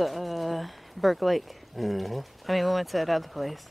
the uh, Burke Lake. hmm I mean, we went to that other place.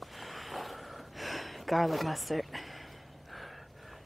Garlic mustard.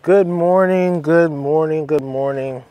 Good morning, good morning, good morning.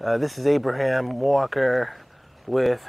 Uh, this is Abraham Walker with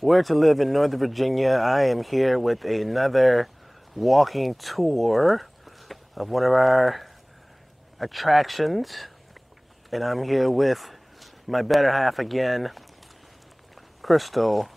Where to Live in Northern Virginia. I am here with another walking tour of one of our attractions. And I'm here with my better half again, Crystal.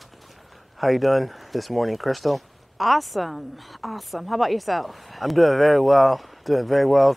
How you doing this morning, Crystal? Awesome. Awesome. How about yourself? I'm doing very well. Doing very well.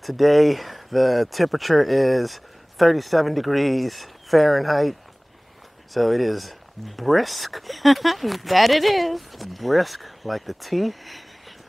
Today, the temperature is 37 degrees Fahrenheit. So it is brisk, that it is. brisk like the tea.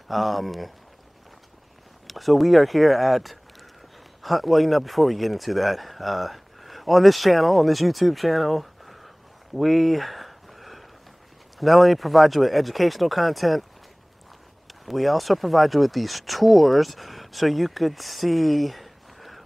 Um, so we are here at, well, you know, before we get into that, uh, on this channel, on this YouTube channel, we not only provide you with educational content, we also provide you with these tours so you could see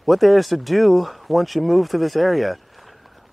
what there is to do once you move to this area.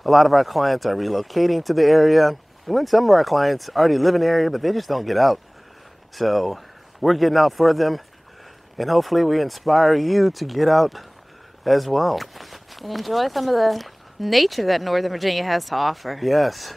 A lot of our clients are relocating to the area. And then some of our clients already live in the area, but they just don't get out. So we're getting out for them, and hopefully we inspire you to get out as well. And enjoy some of the nature that Northern Virginia has to offer. Yes.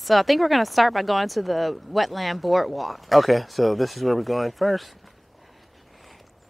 So I think we're going to start by going to the wetland boardwalk. Okay, so this is where we're going first.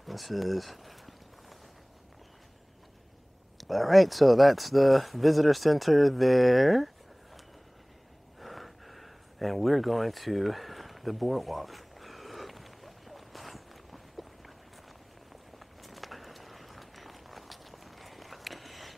This is. All right, so that's the visitor center there. And we're going to the boardwalk.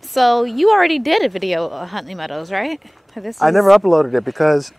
So you already did a video of Huntley Meadows, right? This I never uploaded it because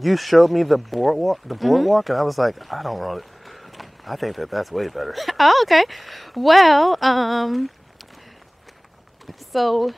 you showed me the boardwalk, the boardwalk, and I was like, I don't want it. I think that that's way better. Oh, okay. Well, um, so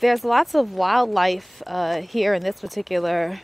there's lots of wildlife uh, here in this particular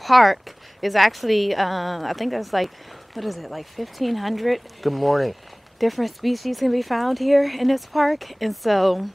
park. Is actually, uh, I think there's like, what is it, like 1,500 Good morning. different species can be found here in this park, and so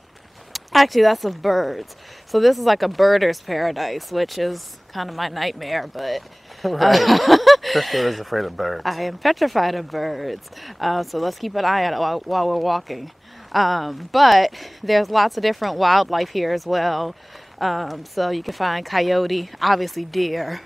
actually that's of birds. So this is like a birder's paradise, which is kind of my nightmare, but Right. Crystal is afraid of birds. I am petrified of birds. Uh, so let's keep an eye on it while, while we're walking. Um, but there's lots of different wildlife here as well. Um, so you can find coyote, obviously deer,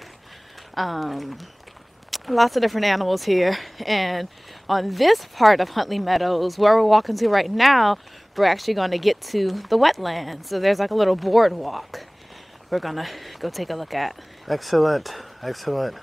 um, lots of different animals here. And on this part of Huntley Meadows, where we're walking to right now, we're actually going to get to the wetlands. So there's like a little boardwalk we're going to go take a look at. Excellent, excellent.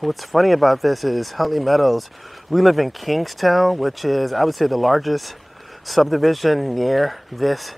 What's funny about this is Huntley Meadows. We live in Kingstowne, which is, I would say, the largest subdivision near this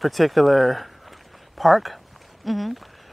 particular park.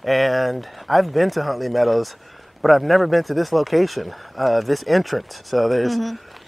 And I've been to Huntley Meadows, but I've never been to this location, uh, this entrance. So there's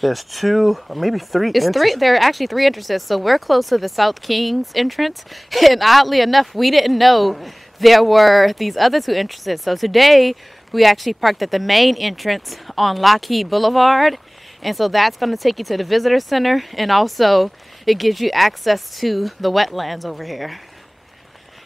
there's two, or maybe three. It's three. There are actually three entrances. So we're close to the South Kings entrance, and oddly enough, we didn't know there were these other two entrances. So today we actually parked at the main entrance on Lockheed Boulevard, and so that's going to take you to the visitor center, and also it gives you access to the wetlands over here.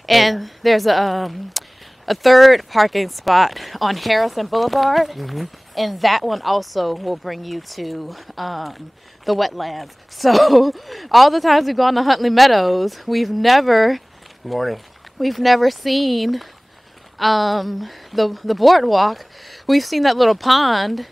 And there's a um, a third parking spot on Harrison Boulevard, and that one also will bring you to um, the wetlands. So, all the times we've gone to Huntley Meadows, we've never Morning. we've never seen um, the the boardwalk. We've seen that little pond,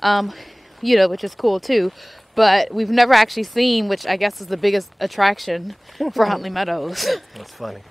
um, you know, which is cool too. But we've never actually seen, which I guess is the biggest attraction for Huntley Meadows. That's funny.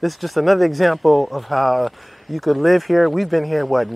This is just another example of how you could live here. We've been here, what,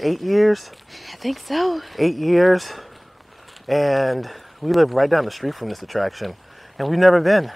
eight years? I think so. Eight years. And we live right down the street from this attraction. And we've never been.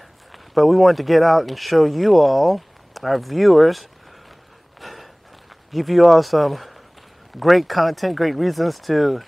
But we wanted to get out and show you all, our viewers, give you all some great content, great reasons to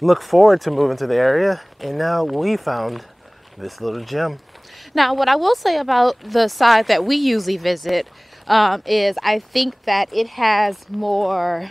look forward to moving to the area. And now we found this little gem. Now, what I will say about the side that we usually visit um, is I think that it has more,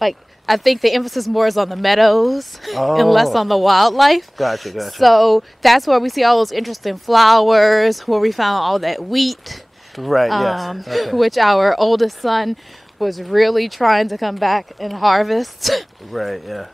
like, I think the emphasis more is on the meadows and less Oh. on the wildlife. Gotcha, gotcha. So that's where we see all those interesting flowers, where we found all that wheat. Right, um, yes. Okay. which our oldest son was really trying to come back and harvest. Right, yeah.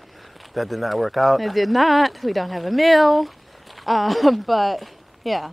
That did not work out. it did not. We don't have a mill. Um, but yeah.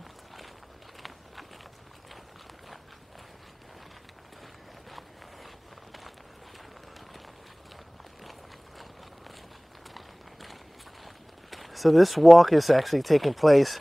So this walk is actually taking place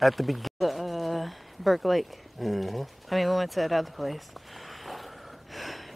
at the beginning. The uh, Burke Lake. hmm I mean, we went to that other place.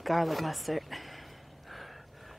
Garlic mustard.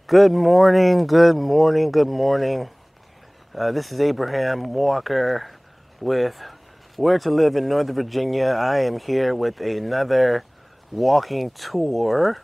Good morning, good morning, good morning. Uh, this is Abraham Walker with Where to Live in Northern Virginia. I am here with another walking tour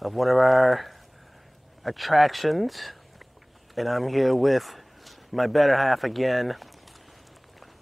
of one of our attractions, and I'm here with my better half again,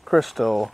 Crystal.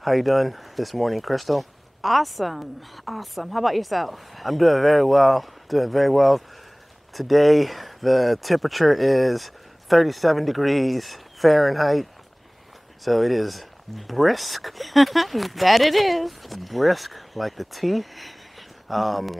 How you doing this morning, Crystal? Awesome. Awesome. How about yourself? I'm doing very well. Doing very well. Today the temperature is 37 degrees Fahrenheit. So it is brisk, That it is. brisk like the tea. Um,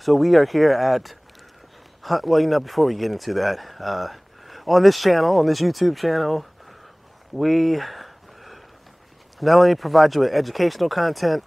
so we are here at, well, you know, before we get into that, uh, on this channel, on this YouTube channel, we not only provide you with educational content,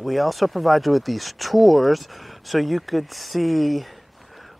we also provide you with these tours so you could see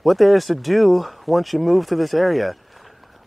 what there is to do once you move to this area.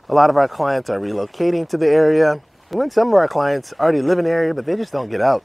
A lot of our clients are relocating to the area. And some of our clients already live in the area, but they just don't get out.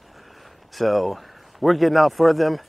So we're getting out for them,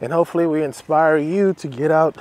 and hopefully we inspire you to get out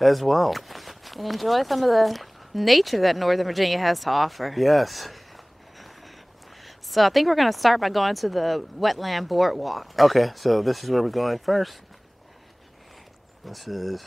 as well. And enjoy some of the nature that Northern Virginia has to offer. Yes. So I think we're going to start by going to the wetland boardwalk. Okay, so this is where we're going first. This is.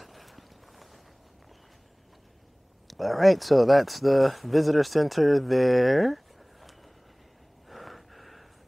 All right, so that's the visitor center there.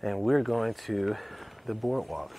And we're going to the boardwalk.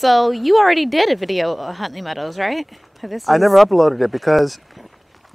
So you already did a video of Huntley Meadows, right? This I never uploaded it because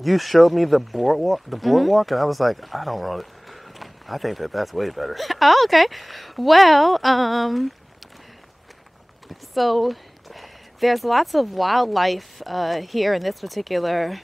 you showed me the boardwalk, the boardwalk, and I was like, I don't want it. I think that that's way better. Oh, okay. Well, um, so there's lots of wildlife uh, here in this particular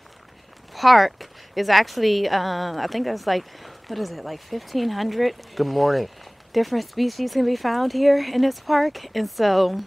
park. Is actually, um, I think there's like, what is it, like 1,500 Good morning. different species can be found here in this park. And so,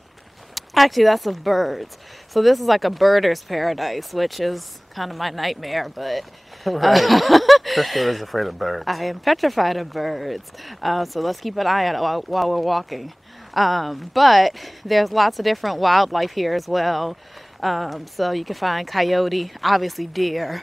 actually, that's of birds. So this is like a birder's paradise, which is kind of my nightmare, but right. Crystal is afraid of birds. I am petrified of birds. Uh, so let's keep an eye on it while, while we're walking. Um, but there's lots of different wildlife here as well. Um, so you can find coyote, obviously deer,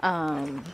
um,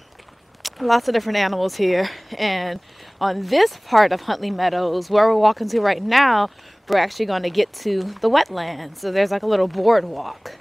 lots of different animals here. And on this part of Huntley Meadows, where we're walking to right now, we're actually going to get to the wetlands. So there's like a little boardwalk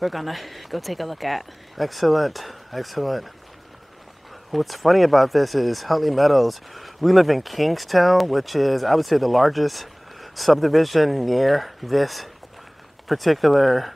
we're going to go take a look at. Excellent, excellent. What's funny about this is Huntley Meadows. We live in Kingstowne, which is, I would say, the largest subdivision near this particular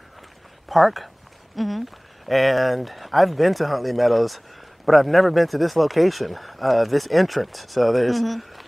park. And I've been to Huntley Meadows, but I've never been to this location, uh, this entrance. So there's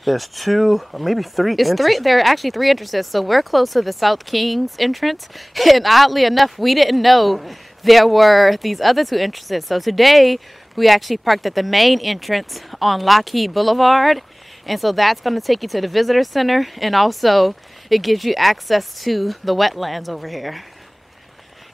there's two, or maybe three. It's three. There are actually three entrances. So we're close to the South Kings entrance, and oddly enough, we didn't know there were these other two entrances. So today we actually parked at the main entrance on Lockheed Boulevard, and so that's going to take you to the visitor center, and also it gives you access to the wetlands over here.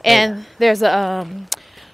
And there's a um,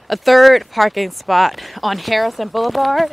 a third parking spot on Harrison Boulevard,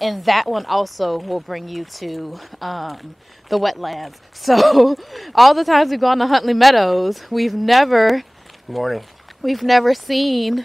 and that one also will bring you to um, the wetlands. So, all the times we've gone to Huntley Meadows, we've never Morning. we've never seen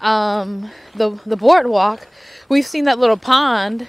um, the the boardwalk. We've seen that little pond,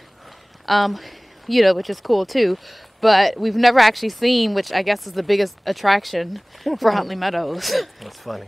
um, you know, which is cool too. But we've never actually seen, which I guess is the biggest attraction for Huntley Meadows. That's funny.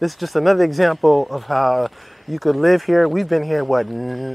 This is just another example of how you could live here. We've been here, what,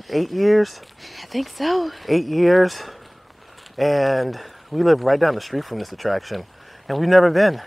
eight years? I think so. Eight years. And we live right down the street from this attraction. And we've never been.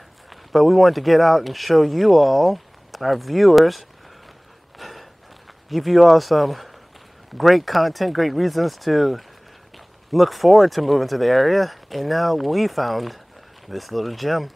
But we wanted to get out and show you all, our viewers, give you all some great content, great reasons to look forward to moving to the area. And now we found this little gem.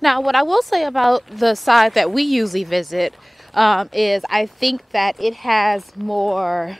Now, what I will say about the side that we usually visit um, is I think that it has more,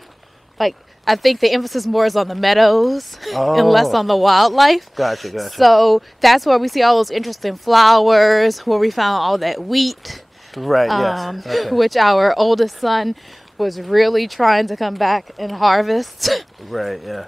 like, I think the emphasis more is on the meadows and less Oh. on the wildlife. Gotcha, gotcha. So that's where we see all those interesting flowers, where we found all that wheat, right, um, yes. Okay. which our oldest son was really trying to come back and harvest. Right, yeah.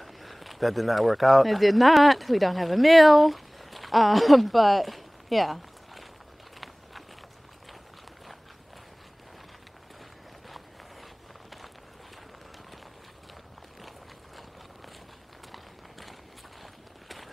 That did not work out. it did not. We don't have a mill. Um, but yeah.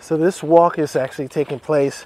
So this walk is actually taking place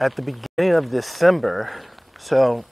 at the beginning of December. So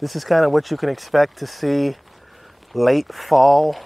this is kind of what you can expect to see late fall,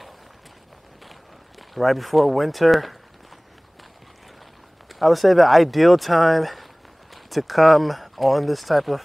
right before winter. I would say the ideal time to come on this type of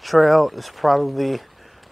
trail is probably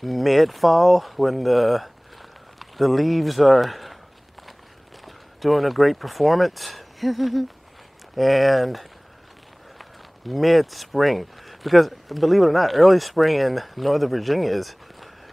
mid fall when the the leaves are doing a great performance and mid spring because believe it or not early spring in northern virginia is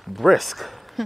brisk.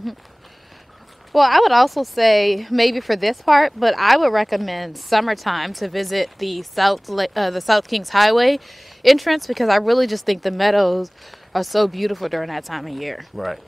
Well, I would also say maybe for this part, but I would recommend summertime to visit the South uh, the South Kings Highway entrance because I really just think the meadows are so beautiful during that time of year. right.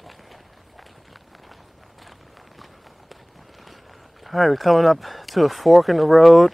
All right we're coming up to a fork in the road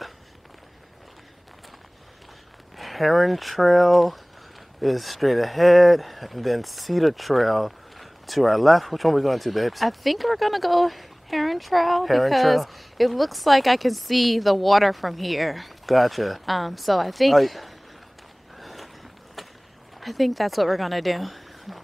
heron trail is straight ahead and then cedar trail to our left which one are we going to babes I think we're gonna go Heron Trail Heron because Trail? it looks like I can see the water from here. gotcha Um, so I think Oh, I think that's what we're gonna do.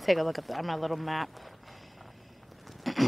Take a look at the, my little map.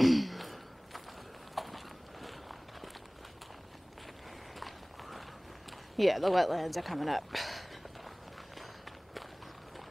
yeah, the wetlands are coming up.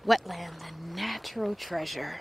Wetland, the natural treasure.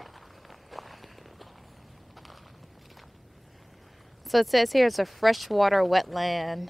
So it says here it's a freshwater wetland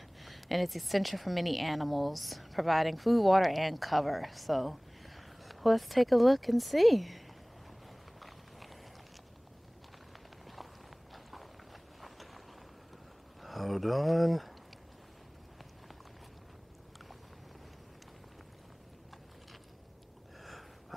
and it's essential for many animals, providing food, water, and cover. So let's take a look and see. Hold on.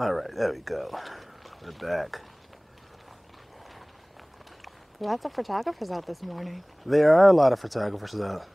All right, there we go. We're back. Lots of photographers out this morning. There are a lot of photographers out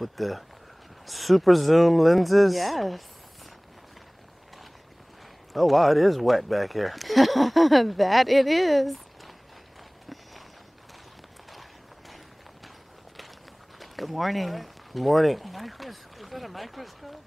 with the super zoom lenses. Yes. Oh wow, it is wet back here. that it is. Good morning. Good morning. Micros- is that a microscope?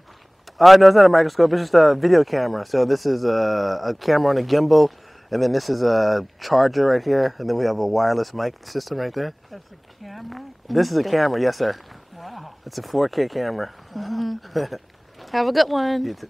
Uh, no, it's not a microscope. It's just a video camera. So this is a, a camera on a gimbal, and then this is a charger right here, and then we have a wireless mic system right there. That's a camera? This is a camera, yes, sir. Wow. It's a 4K camera. Have a good one. You too.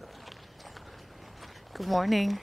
Good morning.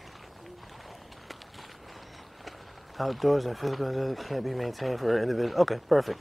Outdoors and physical can't be maintained for an individual. Okay, perfect.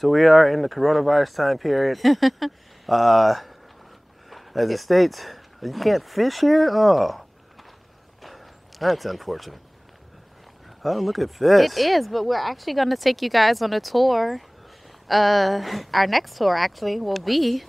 So we are in the coronavirus time period. uh, as it states, you can't fish here. Oh, that's unfortunate. Oh, look at this. It is, but we're actually going to take you guys on a tour. Uh, our next tour actually will be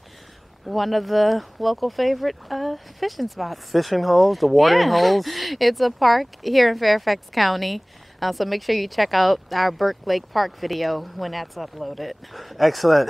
one of the local favorite uh, fishing spots. Fishing holes, the watering Yeah. holes. It's a park here in Fairfax County. Uh, so make sure you check out our Burke Lake Park video when that's uploaded. Excellent.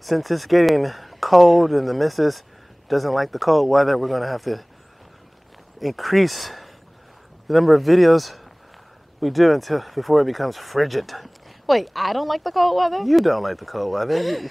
Since it's getting cold and the missus doesn't like the cold weather, we're going to have to increase the number of videos we do until before it becomes frigid. Wait, I don't like the cold weather? You don't like the cold weather.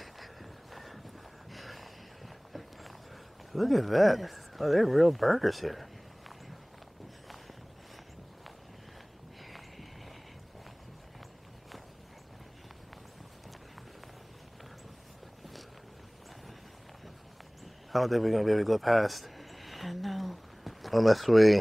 Look at that. Oh, they're real birders here. I don't think we're gonna be able to go past. I know. Unless we.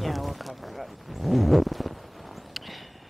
Yeah, we'll cover it up.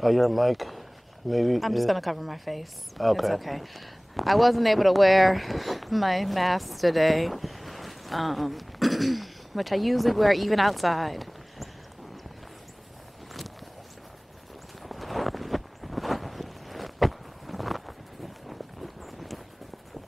Oh, your mic. Maybe. I'm just gonna cover my face. Okay. It's okay. I wasn't able to wear my mask today, um, which I usually wear even outside.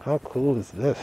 How cool is this?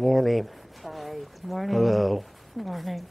Morning. Good morning. Hello. Good morning.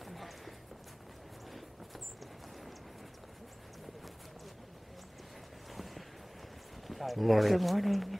Morning. Good morning.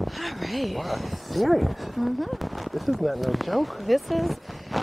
All right. Wow, serious? Mm-hmm. This is not no joke. This is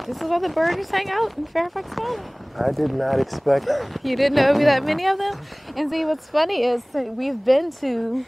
this is where the birdies hang out in Fairfax County. I did not expect. You didn't know be that many of them. And see, what's funny is we've been to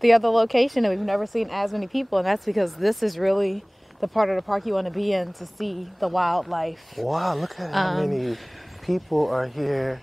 the other location and we've never seen as many people, and that's because this is really the part of the park you want to be in to see the wildlife. Wow, look at how Um, many people are here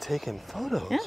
taking photos. Yeah.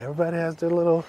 Everybody has their little.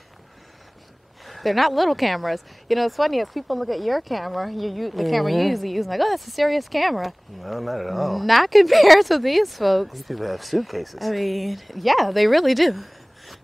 They're not little cameras. You know, it's funny as people look at your camera, you, you the camera you Mhm. usually use, like, oh, that's a serious camera. No, not at all. Not compared to these folks. These people have suitcases. I mean, yeah, they really do.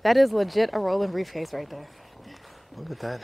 That is legit a rolling briefcase right there. Look at that.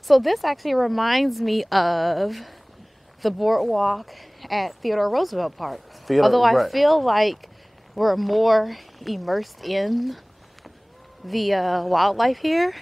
So this actually reminds me of the boardwalk at Theodore Roosevelt Park. Theodore- Although I right. feel like we're more immersed in the uh, wildlife here.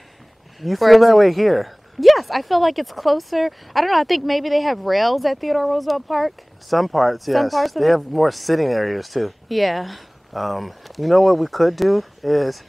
You feel that way here. Yes, I feel like it's closer. I don't know. I think maybe they have rails at Theodore Roosevelt Park. Some parts, yes. Some parts of they have more sitting areas too. Yeah. Um, you know what we could do is,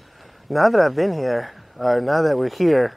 now that I've been here, or now that we're here,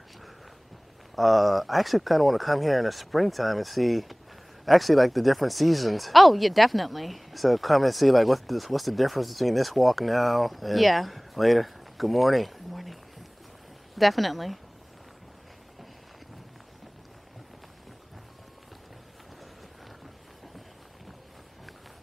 uh, I actually kind of want to come here in the springtime and see, actually like the different seasons. Oh, yeah, definitely. So come and see like what's this, what's the difference between this walk now and Yeah. later. Good morning. Good morning. Definitely.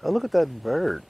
Oh, look at that bird.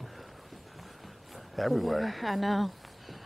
Everywhere. I know.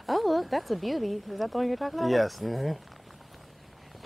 Oh, look, that's a beauty. Is that the one you're talking about? Yes. hmm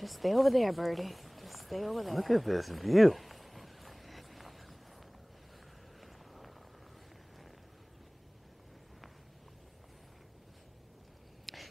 Just stay over there, birdie. Just stay over there. Look at this view.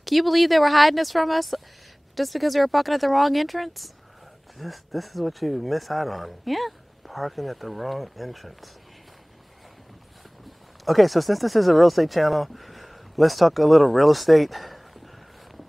Can you believe they were hiding this from us just because we were parking at the wrong entrance? This this is what you miss out on. Yeah. Parking at the wrong entrance. Okay, so since this is a real estate channel, let's talk a little real estate.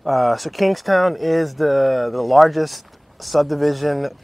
Uh, so Kingstowne is the the largest subdivision.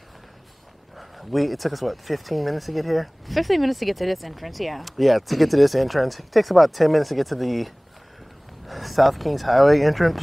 We it took us what 15 minutes to get here. 15 minutes to get to this entrance, yeah. Yeah, to get to this entrance, it takes about 10 minutes to get to the South Kings Highway entrance.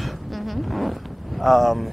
Um,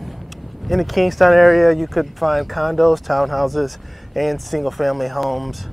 in the Kingstowne area, you could find condos, townhouses, and single family homes.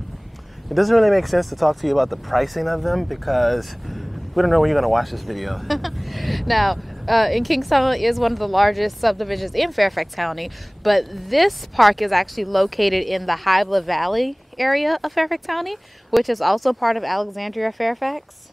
It doesn't really make sense to talk to you about the pricing of them because we don't know when you're going to watch this video. Now, uh, in Kingstowne is one of the largest subdivisions in Fairfax County, but this park is actually located in the Hybla Valley area of Fairfax County, which is also part of Alexandria Fairfax.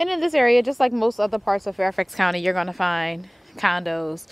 And in this area, just like most other parts of Fairfax County, you're going to find condos,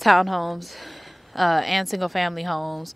townhomes, uh, and single family homes.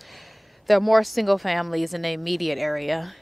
There are more single families in the immediate area.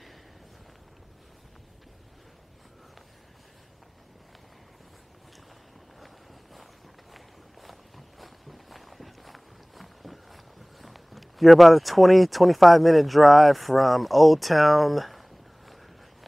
You're about a 20, 25 minute drive from Old Town,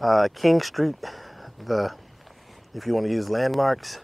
uh, King Street, the, if you want to use landmarks.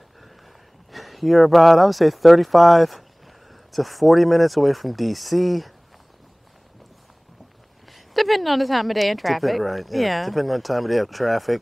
You're about, I would say 35 to 40 minutes away from DC. Depending on the time of day and traffic. Depend- right. Yeah. Depending on the time of day of traffic.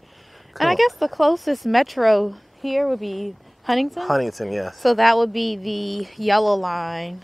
And I Cool. guess the closest metro here would be Huntington. Huntington, yes. So that would be the yellow line.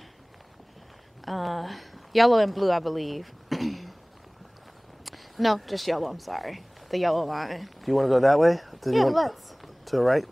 Uh, yellow and blue, I believe. no, just yellow. I'm sorry. The yellow line. Do you want to go that way? Do you yeah, want let's. To the right.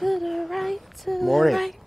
To the right, to Morning. the right.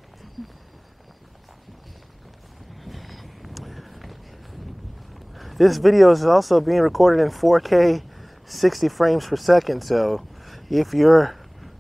This video is also being recorded in 4K 60 frames per second, so if your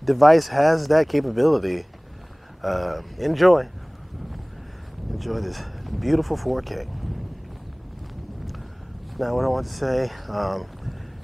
device has that capability, um, enjoy. Enjoy this beautiful 4K. Now, what I want to say, um,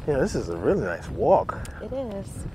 you know, this is a really nice walk. It is.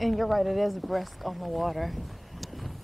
And you're right, it is brisk on the water.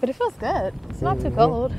But it feels good. It's not too Mhm. cold.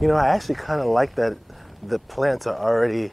You know, I actually kind of like that the plants are already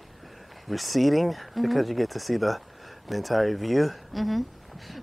receding because you get to see the, the entire view.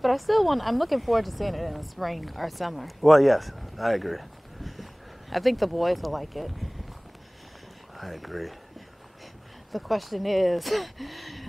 But I still want, I'm looking forward to seeing it in the spring or summer. Well, yes, I agree. I think the boys will like it. I agree. The question is,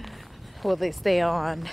will they stay on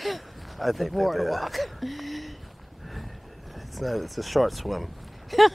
I think uh, boardwalk? it's not. It's a short swim. As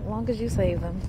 long as you save them.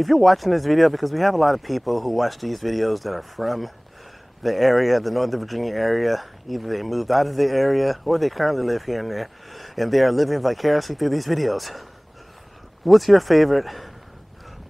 If you're watching this video, because we have a lot of people who watch these videos that are from the area, the Northern Virginia area, either they moved out of the area or they currently live here and there, and they are living vicariously through these videos. What's your favorite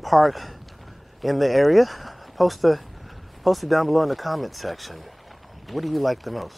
park in the area? Post a post it down below in the comment section. What do you like the most?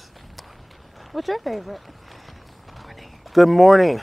What's your favorite? Morning. Good morning.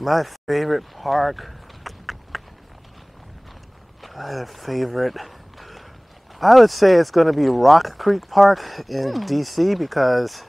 My favorite park. My favorite. I would say it's going to be Rock Creek Park in hmm. DC because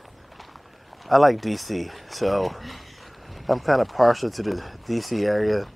I like DC. So I'm kind of partial to the DC area.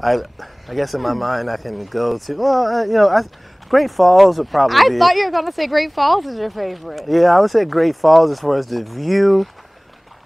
I I guess in my hmm. mind I can go to well, uh, you know, I, Great Falls would probably I be thought you were going to say Great Falls is your favorite. yeah, I would say Great Falls as far as the view,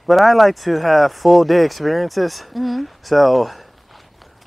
but I like to have full day experiences. Mm-hmm. So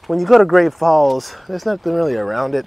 when you go to Great Falls, there's nothing really around it.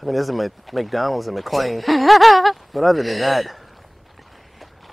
I mean, there's a Mc- McDonald's in McLean, but other than that,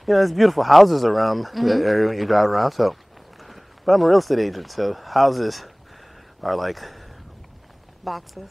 you know, there's beautiful houses around that area when you drive around. So, but I'm a real estate agent, so houses are like Boxes.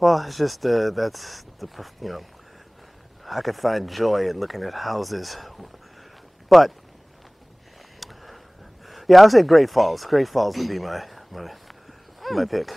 Well, it's just uh, that's the you know I could find joy in looking at houses, but yeah, I would say Great Falls. Great Falls would be my my my pick.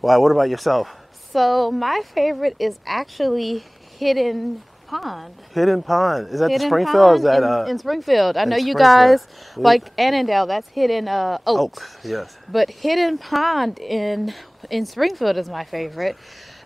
Why? What about yourself? So my favorite is actually Hidden Pond. Hidden Pond is that Hidden the Springfield? Or is that in, uh, in Springfield? I know you guys We- like Annandale. That's Hidden uh, Oaks. Oaks? Yes. But Hidden Pond in in Springfield is my favorite.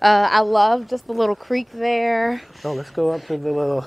Uh, I love just the little creek there. No, let's go up to the little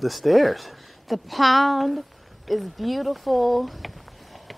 the stairs. The pond is beautiful.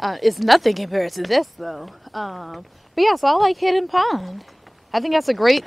Uh, it's nothing compared to this though. Um, but yeah, so I like Hidden Pond. I think that's a great.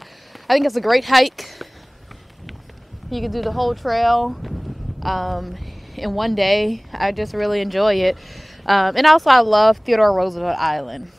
I think that's a great hike. You can do the whole trail um, in one day. I just really enjoy it. Um, and also, I love Theodore Roosevelt Island.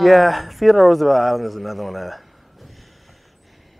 yeah, Theodore Roosevelt Island is another one that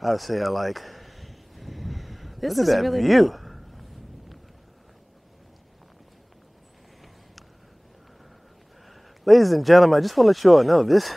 I would say I like. This Look at is that really view. neat. Ladies and gentlemen, I just want to let you all know this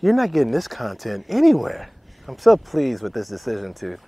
you're not getting this content anywhere. I'm so pleased with this decision to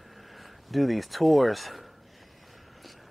do these tours.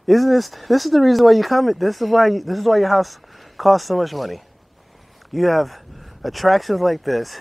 Isn't this this is the reason why you come this is why this is why your house costs so much money. You have attractions like this.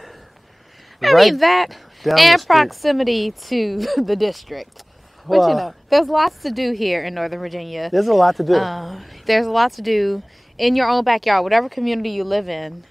I right mean that and proximity to the district. But you Well- know, there's lots to do here in Northern Virginia. There's a lot to do. Uh, there's a lot to do in your own backyard, whatever community you live in.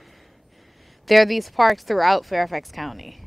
There are these parks throughout Fairfax County.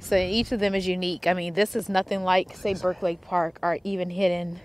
So each of them is unique. I mean, this is nothing like, say, Burke Lake Park or even Hidden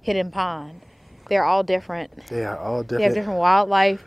Hidden Pond. They're all different. they are all different. They have different. wildlife.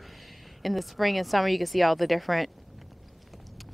In the spring and summer, you can see all the different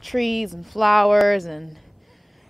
trees and flowers, and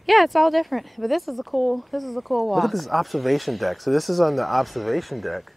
yeah, it's all different. But this is a cool. This is a cool walk. Look at this observation deck. So this is on the observation deck.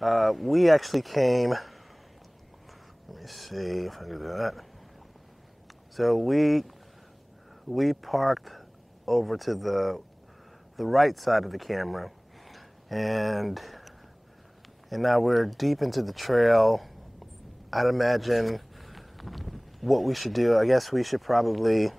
Uh, we actually came. Let me see if I can do that. So we we parked over to the the right side of the camera, and and now we're deep into the trail. I'd imagine what we should do, I guess we should probably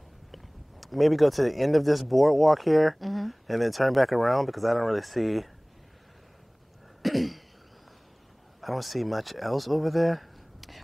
maybe go to the end of this boardwalk here Mm-hmm. and then turn back around because I don't really see. I don't see much else over there.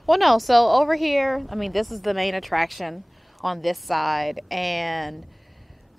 Well, no. So over here, I mean, this is the main attraction on this side, and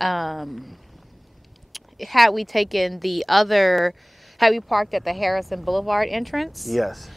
um, had we taken the other, had we parked at the Harrison Boulevard entrance, Yes.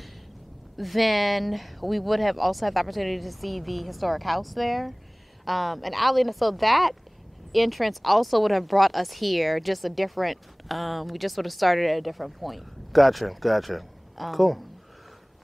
then we would have also had the opportunity to see the historic house there. Um, and oddly so that entrance also would have brought us here, just a different. Um, we just would have started at a different point. Gotcha. Gotcha. cool.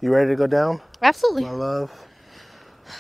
You ready to go down, Absolutely. my love?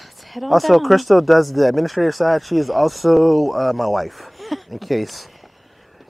Let's head on Also, down. Crystal does the administrative side. She is also uh, my wife, in case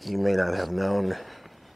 you may not have known.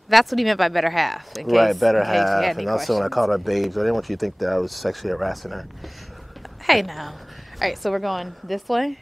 That's what he meant by better half. In case, right, better in case you had half. And also, when I called her babes, I didn't want you to think that I was sexually harassing her. Hey now. All right, so we're going this way.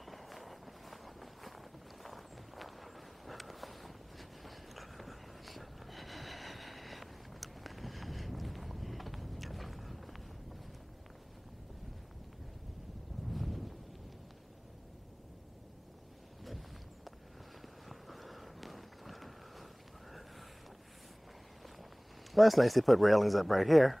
Well, that's nice. They put railings up right here.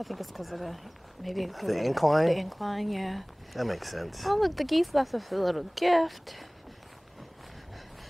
I think it's because of the maybe The incline? The incline, yeah. That makes sense. Oh look, the geese left us a little gift.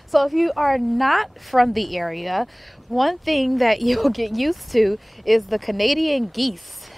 So if you are not from the area, one thing that you'll get used to is the Canadian geese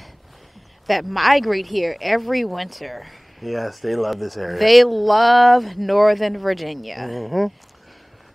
that migrate here every winter. Yes, they love this area. They love Northern Virginia. Mhm.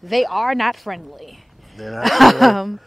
They are not friendly. They're not. Um,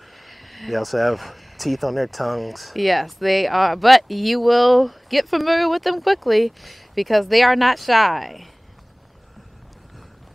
they also have teeth on their tongues. yes, they are, but you will get familiar with them quickly because they are not shy.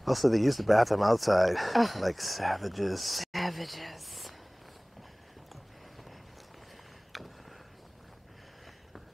Also, they use the bathroom outside like savages. Savages.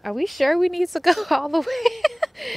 Are we sure we need to go all the way?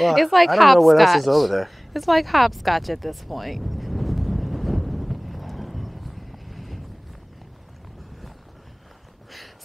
Well, it's like I don't know what else hopscotch. is over there. It's like hopscotch at this point.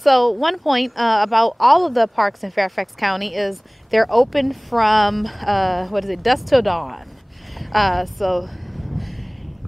So one point uh, about all of the parks in Fairfax County is they're open from uh, what is it, dusk till dawn. Uh, so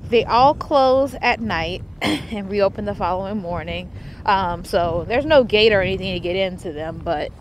they all close at night and reopen the following morning. Um, so there's no gate or anything to get into them, but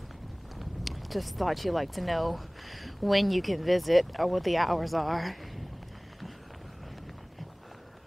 just thought you'd like to know when you can visit or what the hours are.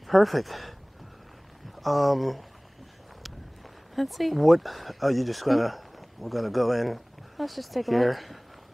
Perfect. Um, Let's see. what? Oh, you just gonna? We're gonna go in Let's just take a here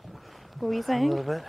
look. What were you a little bit.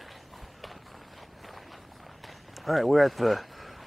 All right, we're at the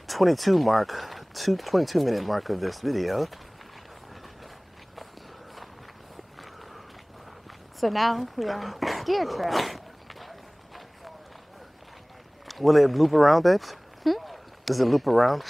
22 mark, two, 22 minute mark of this video. So now we are on Deer Trail. Will it loop around, babes? Hmm? Does it loop around?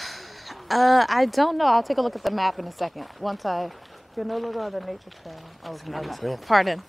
Uh, I don't know. I'll take a look at the map in a second. Once I, you're no longer on the nature trail. Oh no, Excuse no. me? Pardon.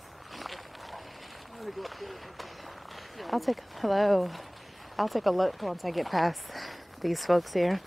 I'll take hello. I'll take a look once I get past these folks here.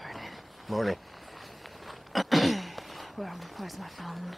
Pardon. Morning. Where, where's my phone?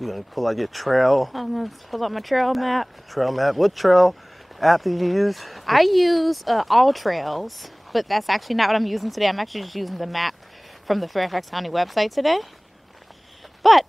You gonna pull out your trail I'm gonna pull out my trail map. trail map? What trail app do you use? I use uh, All Trails, but that's actually not what I'm using today. I'm actually just using the map from the Fairfax County website today. But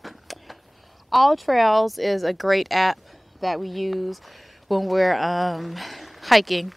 All Trails is a great app that we use when we're um, hiking.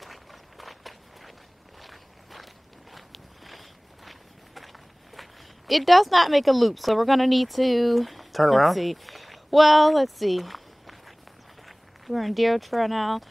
It does not make a loop, so we're gonna need to Turn Let's around. see. Well, let's see. We're on Deer Trail now.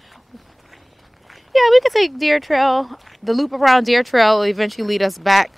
Yeah, we could take Deer Trail. The loop around Deer Trail will eventually lead us back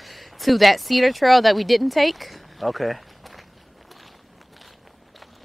to that Cedar Trail that we didn't take. Okay.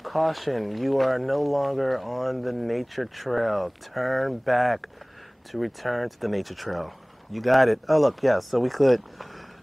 Caution, you are no longer on the nature trail. Turn back to return to the nature trail. You got it. Oh, look, yeah, so we could,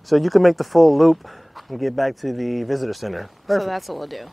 so you can make the full loop and get back to the visitor center. So that's what we'll do.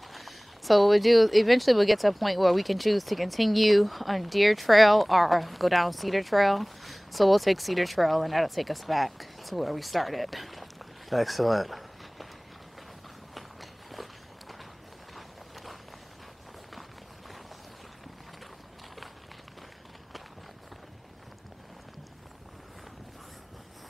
So what we'll do, eventually we'll get to a point where we can choose to continue on Deer Trail or go down Cedar Trail. So we'll take Cedar Trail and that'll take us back to where we started. Excellent.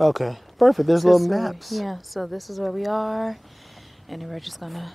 Okay, perfect. There's little This way- maps. Yeah, so this is where we are. And we're just gonna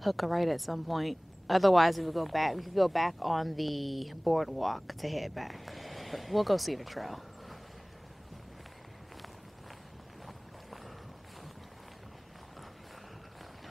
hook a right at some point. Otherwise we would go back. We could go back on the boardwalk to head back. But we'll go see the Trail.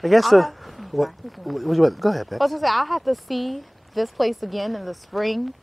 I guess. I- Uh, what, what, what you want? Go ahead, I was gonna say I have to see this place again in the spring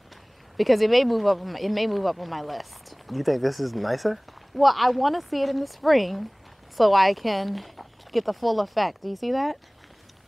because it may move up. It may move up on my list. You think this is nicer? Well, I want to see it in the spring so I can get the full effect. Do you see that?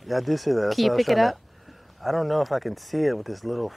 Yeah, I do see that. That's Can you pick it up? to- I don't know if I can see it with this little,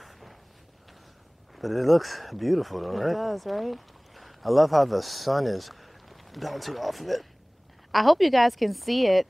but it looks beautiful though, It right? does, right? I love how the sun is bouncing off of it. I hope you guys can see it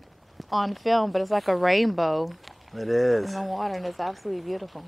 on film, but it's like a rainbow It is. in the water, and it's absolutely beautiful.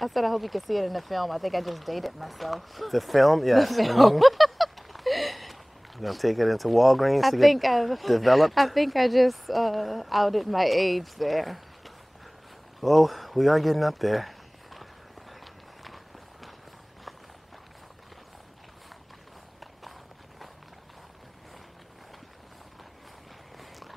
I said I hope you can see it in the film. I think I just dated myself. The film, yes. The film. mhm. You're gonna take it into Walgreens I to think get I, developed. I think I just uh, outed my age there. Well, we are getting up there.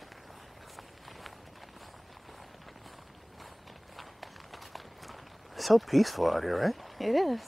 So peaceful out here, right? It is.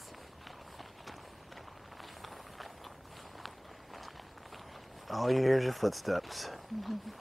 All you hear is your footsteps.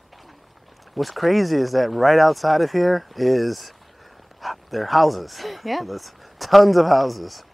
What's crazy is that right outside of here is their houses. Yeah. There's tons of houses.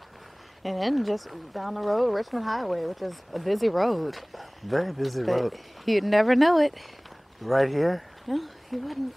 And then just down the road, Richmond Highway, which is a busy road. Very busy But road. you'd never know it. Right here. No, you wouldn't.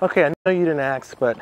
Okay, I know you didn't ask, but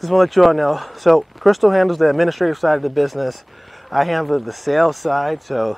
just want to let you all know. So, Crystal handles the administrative side of the business. I handle the sales side. So,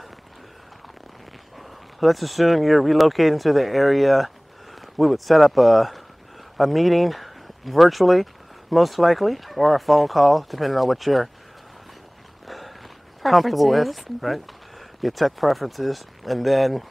let's assume you're relocating to the area. We would set up a, a meeting virtually, most likely, or a phone call, depending on what you're comfortable with, Preferences. Mm-hmm. right? Your tech preferences. And then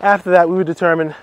after that, we would determine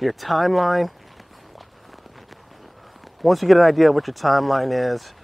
your timeline. Once you get an idea of what your timeline is,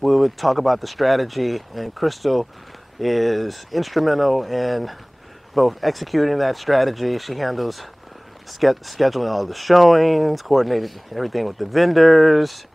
we would talk about the strategy. And Crystal is instrumental in both executing that strategy. She handles ske- scheduling all the showings, coordinating everything with the vendors,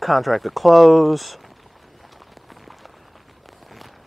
contract to close,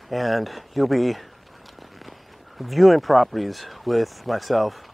and you'll be viewing properties with myself,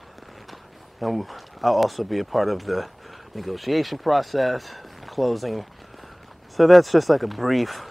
and I'll also be a part of the negotiation process, closing. So that's just like a brief,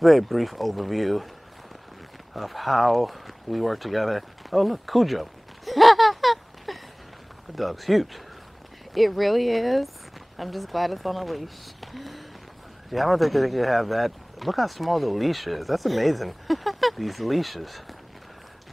very brief overview of how we work together. Oh, look, Cujo. the dog's huge. It really is. I'm just glad it's on a leash. Yeah, I don't think they could have that. Look how small the leash is. That's amazing. These leashes.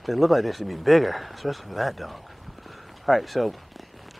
They look like they should be bigger, especially for that dog. All right, so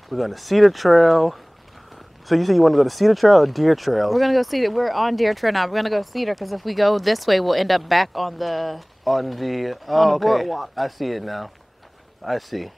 we're going to Cedar Trail. So you say you want to go to Cedar Trail or Deer Trail? We're gonna go Cedar. We're on Deer Trail now. We're gonna go Cedar because if we go this way, we'll end up back on the. on the oh, On the okay. boardwalk. I see it now. I see.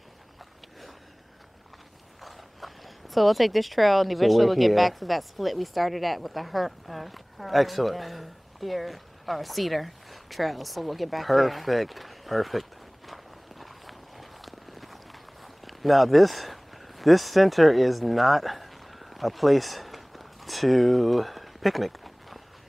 So we'll take this trail, and eventually we're we'll get back to that split we started at with the her, uh, Hearn Excellent. Deer or Cedar Trail. So we'll get back there. Perfect. Perfect. Now this this center is not a place to picnic.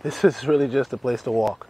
This is really just a place to walk.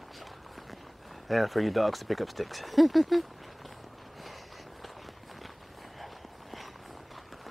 And for your dogs to pick up sticks.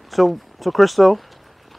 so so Crystal,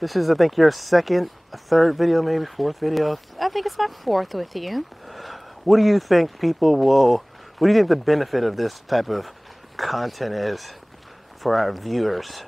this is I think your second a third video, maybe fourth video. I think it's my fourth with you. What do you think people will? What do you think the benefit of this type of content is for our viewers?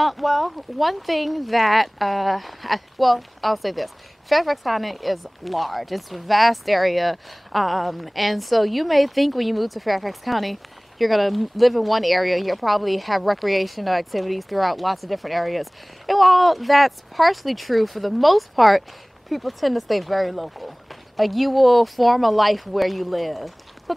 Uh, well, one thing that, uh, I, well, I'll say this. Fairfax County is large. It's a vast area. Um, and so you may think when you move to Fairfax County, you're going to live in one area. You'll probably have recreational activities throughout lots of different areas. And while that's partially true, for the most part, people tend to stay very local. Like you will form a life where you live. So I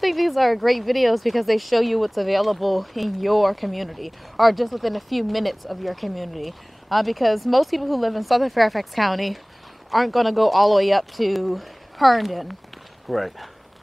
think these are great videos because they show you what's available in your community or just within a few minutes of your community. Uh, because most people who live in southern Fairfax County aren't going to go all the way up to Herndon Right.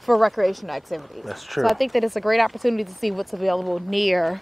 for recreational activities. That's true. So I think that it's a great opportunity to see what's available near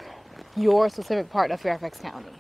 your specific part of Fairfax County.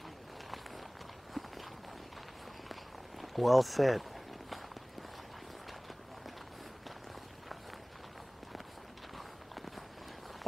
Well said.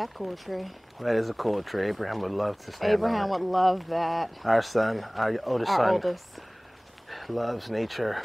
That cool tree. That is a cool tree. Abraham would love to stand Abraham would love that. Our son, our oldest Our son, oldest. loves nature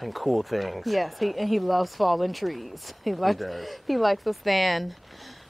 and cool things. Yes, he and he loves fallen trees. He likes does. he likes to stand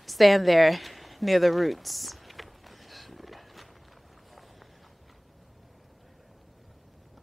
stand there near the roots.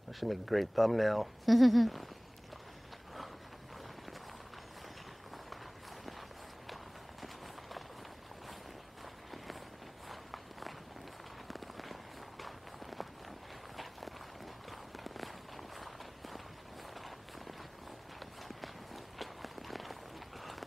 That should make a great thumbnail.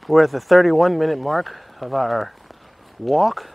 We're at the 31 minute mark of our walk.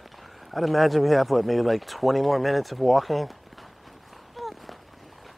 I'd imagine we have what, maybe like 20 more minutes of walking?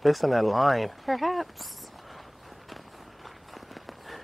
Based on that line, Perhaps.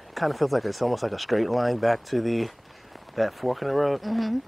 it kind of feels like it's almost like a straight line back to the that fork in the road. Mm-hmm.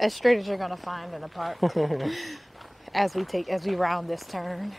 As straight as you're gonna find in a park. as we take as we round this turn.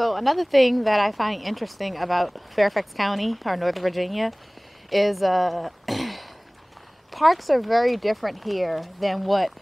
So another thing that I find interesting about Fairfax County or Northern Virginia is uh, parks are very different here than what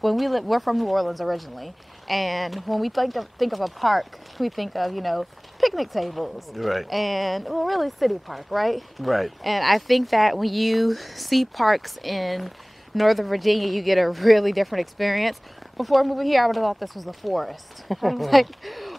when we live. We're from New Orleans originally, and when we think of think of a park, we think of you know picnic tables Right. and well, really city park, right? Right. And I think that when you see parks in Northern Virginia, you get a really different experience. Before moving here, I would have thought this was a forest. I'm like,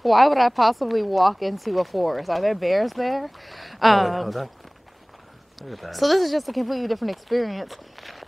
why would I possibly walk into a forest? Are there bears there? Oh, wait, Um, hold on. Look at that. so this is just a completely different experience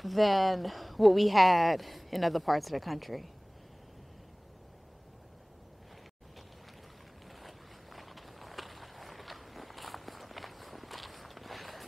than what we had in other parts of the country.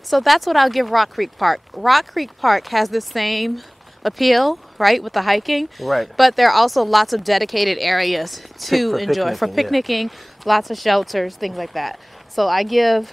So that's what I'll give Rock Creek Park. Rock Creek Park has the same appeal, right, with the hiking. Right. But there are also lots of dedicated areas to for enjoy for picnicking, picnicking, lots of shelters, things like that. So I give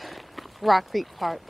Rock Creek Park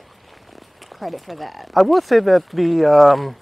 credit for that. I would say that the um,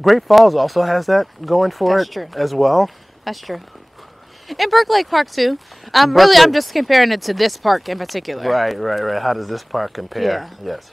Great Falls also has that going for That's it true. as well. That's true. And Burke Lake Park too. Um, really, I'm just comparing it to this park in particular. Right, right, right. How does this park compare? Yeah. Yes.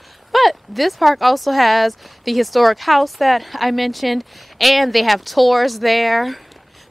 But this park also has the historic house that I mentioned, and they have tours there,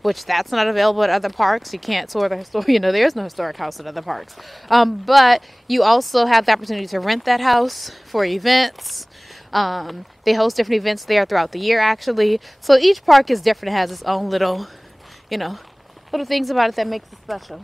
which that's not available at other parks. You can't tour the historic, you know, there's no historic house at other parks. Um, but you also have the opportunity to rent that house for events. Um, they host different events there throughout the year, actually. So each park is different, it has its own little, you know, little things about it that makes it special.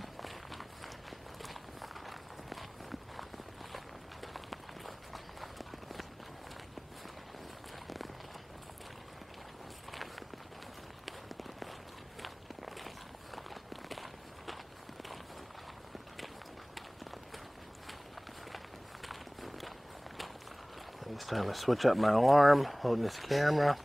Time to switch up my arm, holding this camera.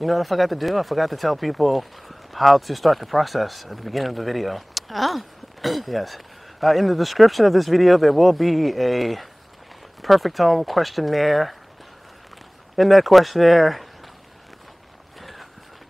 You know what I forgot to do? I forgot to tell people how to start the process at the beginning of the video. Oh, Yes. Uh, in the description of this video, there will be a perfect home questionnaire. In that questionnaire,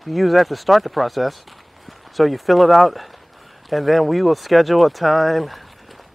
you use that to start the process. So you fill it out, and then we will schedule a time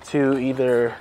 to either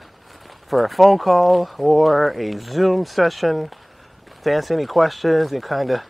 for a phone call or a Zoom session to answer any questions and kind of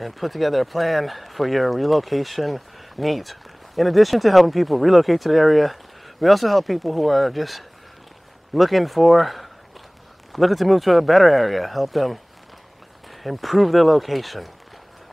and put together a plan for your relocation needs. In addition to helping people relocate to the area, we also help people who are just looking for looking to move to a better area, help them improve their location.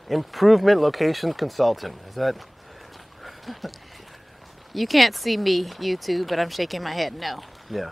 Improvement location consultant. Is that you can't see me, YouTube, but I'm shaking my head no. yeah.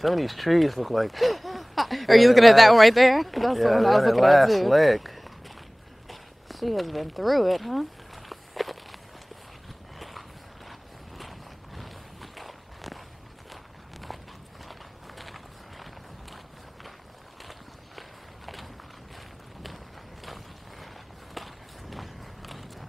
Some of these trees look like Are you looking at that one right there? That's the yeah, one I was looking the at last too. lick. She has been through it, huh?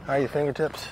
How are your fingertips?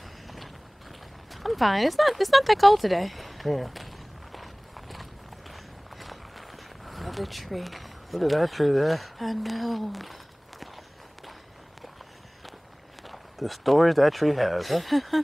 I'm fine. It's not. It's not that cold today. Yeah. Another tree. Look at that tree there. I know. The stories that tree has, huh?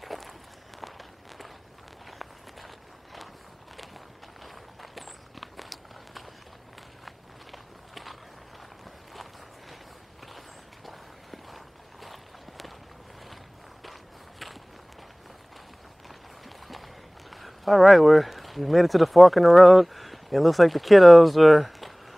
All right, we're we've made it to the fork in the road. It looks like the kiddos are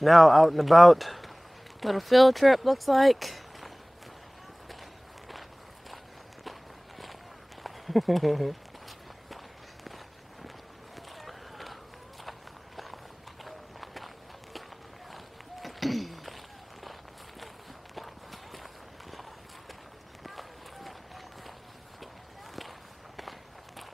now out and about. Little field trip looks like.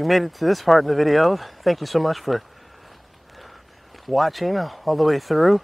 you made it to this part in the video, thank you so much for watching all the way through.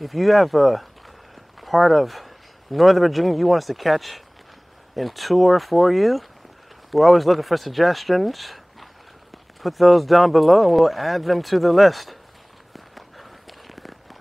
If you have a part of Northern Virginia you want us to catch and tour for you, we're always looking for suggestions. Put those down below and we'll add them to the list.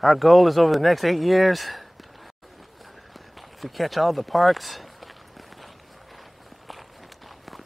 Our goal is over the next eight years to catch all the parks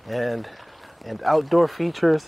and and outdoor features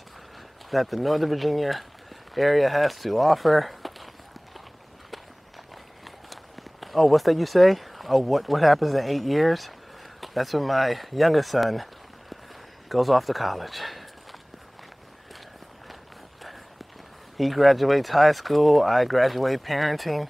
that the Northern Virginia area has to offer. Oh, what's that you say? Oh, what what happens in eight years? That's when my youngest son goes off to college. He graduates high school. I graduate parenting.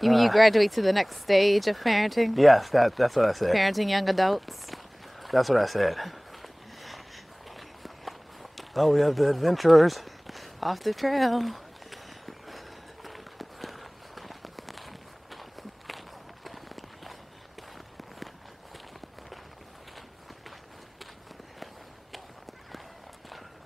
You mean you Uh, graduate to the next stage of parenting? Yes, that that's what I said. Parenting young adults. That's what I said. Oh, we have the adventurers. Off the trail.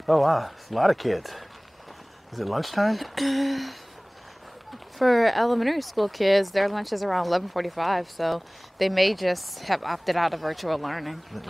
Oh wow, it's a lot of kids. Is it lunchtime? For elementary school kids, their lunch is around 11:45, so they may just have opted out of virtual learning. It's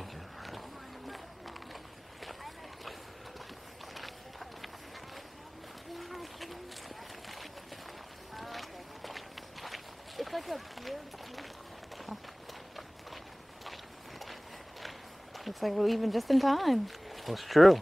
Looks like we're leaving just in time. That's true.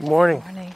Morning. Morning.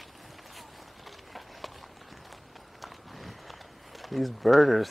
These birders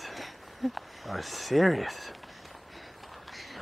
are serious.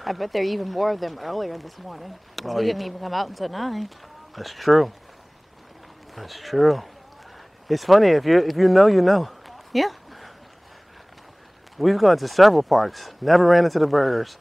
I bet there are even more of them earlier this morning. Oh, we didn't even come out until nine. That's true. That's true. It's funny if you if you know you know. Yeah. We've gone to several parks, never ran into the birders.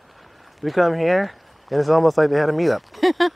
We come here, and it's almost like they had a meetup.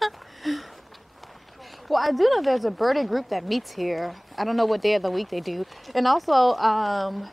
Well, I do know there's a birded group that meets here. I don't know what day of the week they do. And also, um,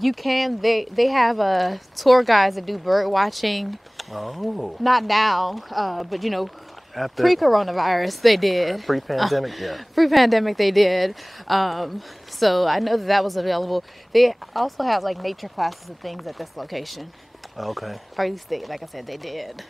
you can they they have uh, tour guides that do bird watching. Oh, Not now, uh, but you know, after pre-coronavirus they did. pre-pandemic, yeah. Pre-pandemic they did. Um, so I know that that was available. They also have like nature classes and things at this location. Okay. Or at least they, like I said, they did.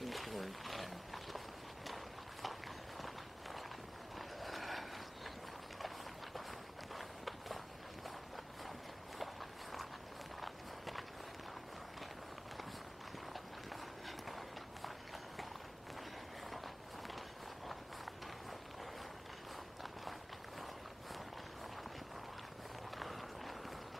Russian story.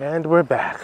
And we're back.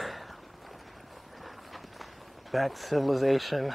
Back to civilization.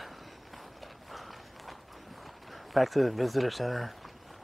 Back to the visitor center.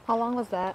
How long was that?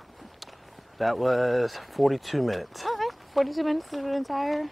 That was 42 minutes. Okay, 42 minutes to an entire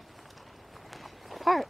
park.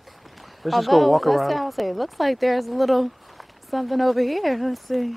Let's just go walk around. see, I'll say, it looks like there's a little something over here. Let's see.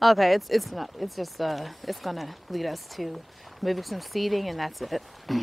Okay, it's it's not. It's just uh, it's gonna lead us to maybe some seating, and that's it.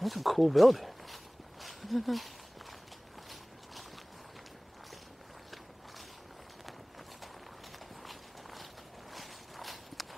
That's a cool building.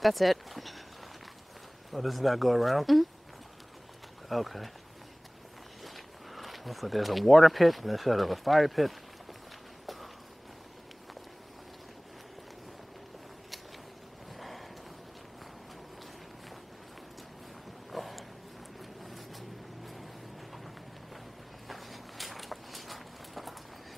That's it. Oh, does it not go around? Mm-hmm. Okay. Looks like there's a water pit instead of a fire pit.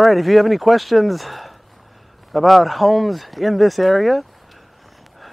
All right, if you have any questions about homes in this area,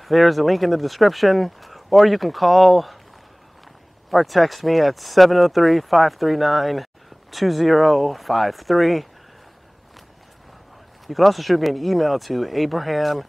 there's a link in the description, or you can call or text me at 703 539 2053. You can also shoot me an email to abraham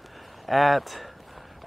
at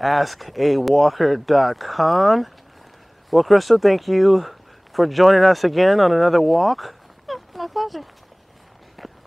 askawalker.com. Well, Crystal, thank you for joining us again on another walk.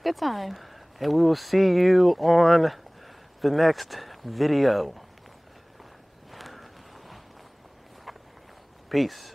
Good time. and we will see you on the next video. Peace.